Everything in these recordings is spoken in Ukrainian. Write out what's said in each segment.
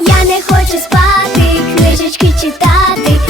Я не хочу спати, книжечки читати,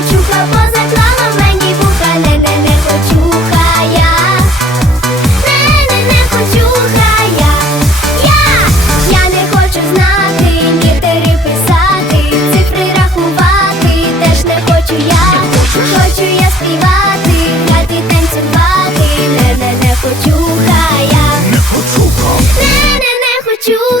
не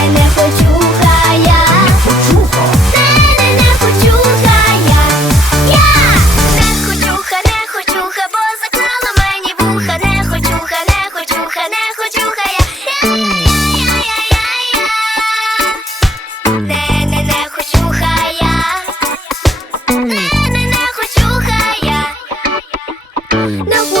那我